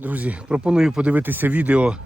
Друзі, пропоную подивитися відео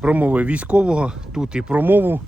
про мови військового. Тут і про мову,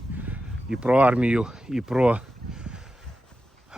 і про армію, і про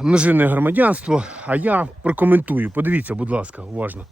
множинне громадянство. А я прокоментую. Подивіться, будь ласка, уважно.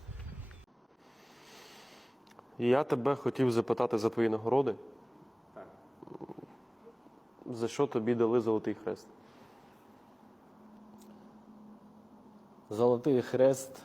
Я тебе хотів запитати за твої нагороди. За що тобі дали золотий хрест? Золотий хрест,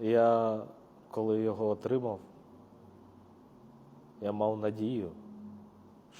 я коли його отримав, я мав надію,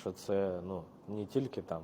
що це ну, не тільки там,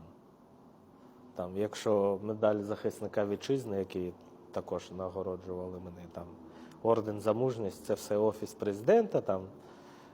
там, якщо медаль захисника вітчизни, який також нагороджували мене там, орден за мужність, це все офіс президента там,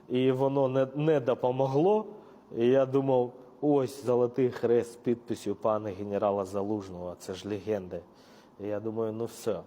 і воно не, не допомогло. І я думав, ось золотий хрест з підписю пана генерала Залужного, це ж легенди. І я думаю, ну все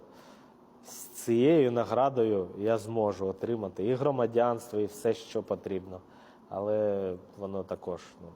з цією наградою я зможу отримати і громадянство, і все, що потрібно. Але воно також ну,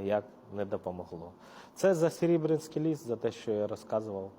ніяк не допомогло. Це за Серебрянський ліс, за те, що я розказував,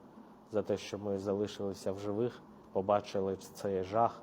за те, що ми залишилися в живих, побачили цей жах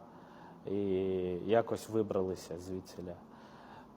і якось вибралися звідсіля.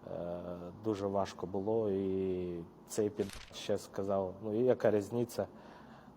Е, Дуже важко було, і цей під ще сказав, ну яка різниця,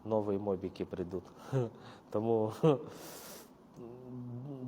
нові мобіки прийдуть. Тому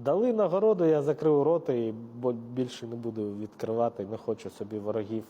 дали нагороду, я закрив рота і більше не буду відкривати, не хочу собі ворогів.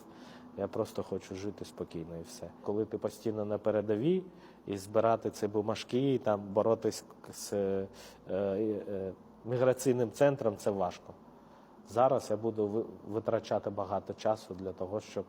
Я просто хочу жити спокійно і все. Коли ти постійно на передовій і збирати ці бумажки, і там боротись з е, е, міграційним центром, це важко. Зараз я буду витрачати багато часу для того, щоб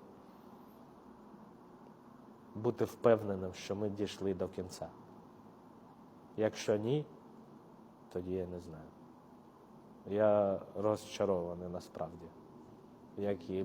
бути впевненим, що ми дійшли до кінця. Якщо ні, тоді я не знаю. Я розчарований насправді, як і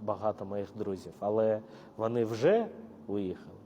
багато моїх друзів. Але вони вже уїхали,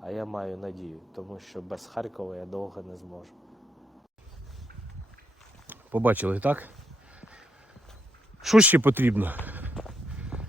а я маю надію, тому що без Харкова я довго не зможу. Побачили, так? Що ще потрібно?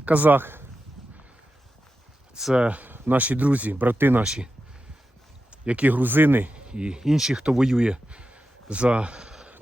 Казах. Це наші друзі, брати наші, які грузини і інші, хто воює за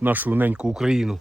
нашу неньку Україну.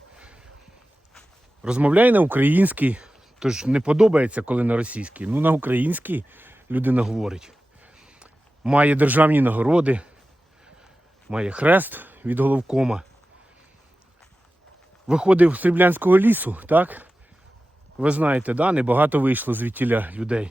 Розмовляє на українській, тож не подобається, коли на російській. Ну, на українській людина говорить. Має державні нагороди, має хрест від головкома виходив з Сріблянського лісу, так? Ви знаєте, да? небагато вийшло звідтіля людей.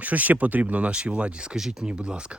Що ще потрібно нашій владі? Скажіть мені, будь ласка.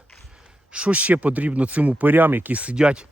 Що ще потрібно цим упирям, які сидять,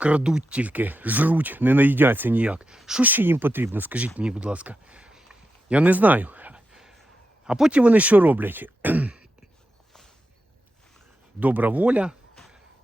крадуть тільки, жруть, не наїдяться ніяк? Що ще їм потрібно? Скажіть мені, будь ласка. Я не знаю. А потім вони що роблять? Добра воля,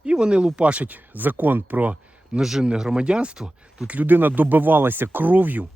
і вони лупашать закон про множинне громадянство. Тут людина добивалася кров'ю.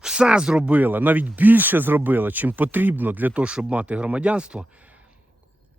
Все зробила, навіть більше зробила, чим потрібно для того, щоб мати громадянство,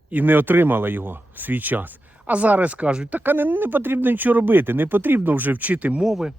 і не отримала його в свій час. А зараз кажуть, так не, не потрібно нічого робити, не потрібно вже вчити мови,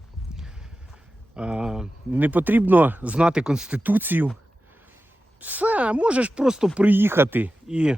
не потрібно знати Конституцію. Все, можеш просто приїхати і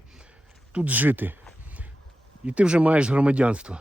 тут жити. І ти вже маєш громадянство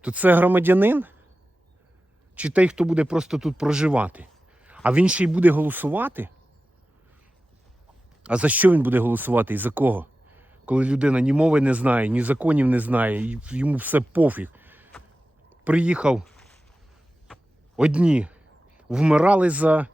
то це громадянин чи той, хто буде просто тут проживати? А він ще й буде голосувати? А за що він буде голосувати і за кого? Коли людина ні мови не знає, ні законів не знає, йому все пофіг. Приїхав одні вмирали за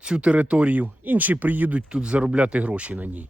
цю територію, інші приїдуть тут заробляти гроші на ній.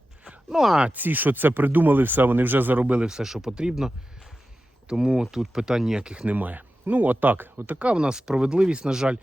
Ну а ці, що це придумали все, вони вже заробили все, що потрібно. Тому тут питань ніяких немає. Ну, отак. Отака в нас справедливість, на жаль,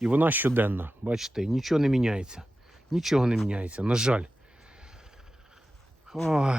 і вона щоденна. Бачите, нічого не міняється. Нічого не міняється, на жаль. Ой.